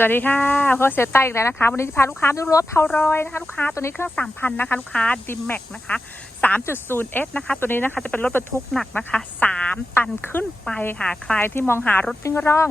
สวัสดีค่ะโคชเซต้าอีกแล้วนะคะ วันนี้จะพาลูกค้าดูรถเพารอยนะคะ ลูกค้าตัวนี้เครื่อง 3,000 นะคะ ลูกค้าดิมแม็กนะคะ 3.0S นะคะ ตัวนี้นะคะจะเป็นรถบรรทุกหนักนะคะ 3 ตันขึ้นไปค่ะ ใครที่มองหารถวิ่งร่อง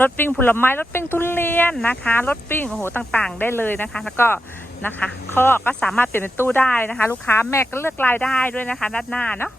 รถวิ่งผลไม้ รถวิ่งทุเรียนนะคะ รถวิ่งโอ้โหต่างๆ ได้เลยนะคะ แล้วก็นะคะข้อก็สามารถเปลี่ยนเป็นตู้ได้นะคะ ลูกค้าแม็กก็เลือกลายได้ด้วยนะคะ ด้านหน้าเนาะ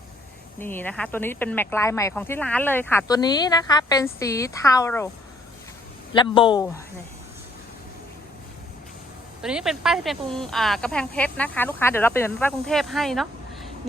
นี่นะคะ ตัวนี้เป็นแม็กลายใหม่ของที่ร้านเลยค่ะ ตัวนี้นะคะเป็นสีเทา แลมโบตัวนี้เป็นป้ายทะเบียนกรุงอ่ากำแพงเพชรนะคะ ลูกค้าเดี๋ยวเราเปลี่ยนป้ายกรุงเทพให้เนาะ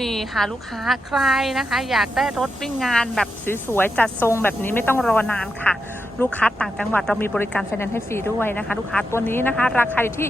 นี่ค่ะลูกค้าใครนะคะ อยากได้รถวิ่งงานแบบสวยๆจัดทรงแบบนี้ไม่ต้องรอนานค่ะ ลูกค้าต่างจังหวัดเรามีบริการไฟแนนซ์ให้ฟรีด้วยนะคะ ลูกค้าตัวนี้นะคะ ราคาอยู่ที่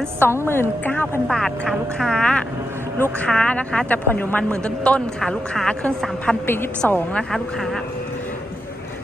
629,000 บาทค่ะลูกค้าลูกค้านะคะ จะผ่อนอยู่มันหมื่นต้นๆค่ะ ลูกค้าเครื่อง 3,000 ปี 22 นะคะ ลูกค้า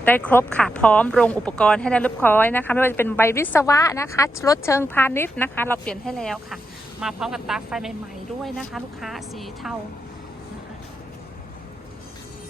ได้ครบค่ะ พร้อมโรงอุปกรณ์ให้ได้เรียบร้อยนะคะ ไม่ว่าจะเป็นใบวิศวะนะคะรถเชิงพาณิชย์นะคะ เราเปลี่ยนให้แล้วค่ะ มาพร้อมกับตาไฟใหม่ ๆ ด้วยนะคะ ลูกค้าสีเทา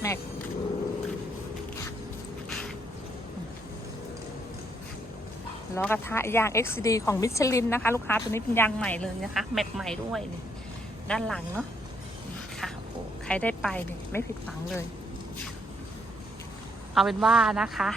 แม็กล้อกระทะยาง XD ของมิชลินนะคะ ลูกค้าตัวนี้เป็นยางใหม่เลยนะคะ แม็กใหม่ด้วยนี่ด้านหลังเนาะค่ะโอ้ใครได้ไปเนี่ยไม่ผิดหวังเลย เอาเป็นว่านะคะ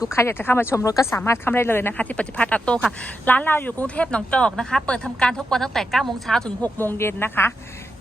ลูกค้าอยากจะเข้ามาชมรถก็สามารถเข้ามาได้เลยนะคะ ที่ปฏิพัฒน์ออโต้ค่ะ ร้านเราอยู่กรุงเทพหนองจอกนะคะ เปิดทำการทุกวันตั้งแต่9โมงเช้าถึง6โมงเย็นนะคะ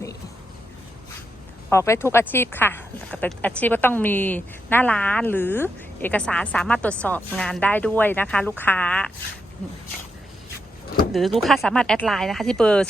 นี่ออกได้ทุกอาชีพค่ะแล้วก็เป็นอาชีพก็ต้องมีหน้าร้านหรือเอกสารสามารถตรวจสอบงานได้ด้วยนะคะ ลูกค้า หรือลูกค้าสามารถแอดไลน์นะคะที่เบอร์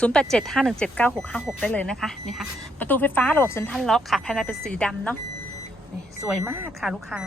0875179656 ได้เลยนะคะนี่ค่ะประตูไฟฟ้าระบบเซ็นทรัลล็อกค่ะภายในเป็นสีดำเนาะ นี่สวยมากค่ะลูกค้า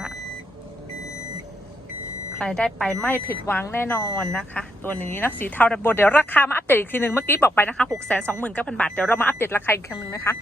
ใครได้ไปไม่ผิดหวังแน่นอนนะคะ ตัวนี้นะสีเทาระบบเดี๋ยวราคามาอัปเดตอีกทีหนึ่งเมื่อกี้บอกไปนะคะ6 2 9 0 0 0บาท เดี๋ยวเรามาอัปเดตราคาอีกครั้งหนึ่งนะคะ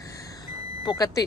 ปกติ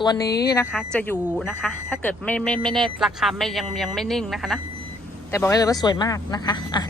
ตัวนี้นะคะจะอยู่นะคะ ถ้าเกิดไม่ไม่ไม่แน่ราคาไม่ยังยังไม่นิ่งนะคะนะแต่บอกได้เลยว่าสวยมากนะคะอะ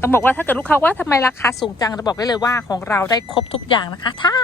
ต้องบอกว่าถ้าเกิดลูกค้าว่าทำไมราคาสูงจังจะบอกได้เลยว่าของเราได้ครบทุกอย่างนะคะ ถ้า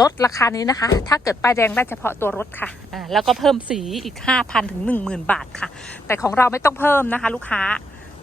ลดราคานี้นะคะ ถ้าเกิดป้ายแดงได้เฉพาะตัวรถค่ะอ่าแล้วก็เพิ่มสีอีก 5,000ถึง10,000 บาทค่ะ แต่ของเราไม่ต้องเพิ่มนะคะ ลูกค้า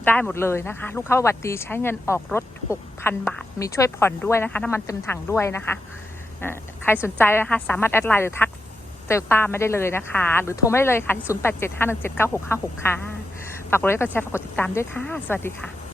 ได้หมดเลยนะคะ ลูกค้าวัติดีใช้เงินออกรถ 6,000 บาท มีช่วยผ่อนด้วยนะคะน้ำมันเต็มถังด้วยนะคะอ่าใครสนใจนะคะ สามารถแอดไลน์หรือทักเซลต้าไม่ได้เลยนะคะ หรือโทรไม่ได้เลยค่ะที่ 0875179656 ค่ะ ฝากกดไลค์กดแชร์ฝากกดติดตามด้วยค่ะ สวัสดีค่ะ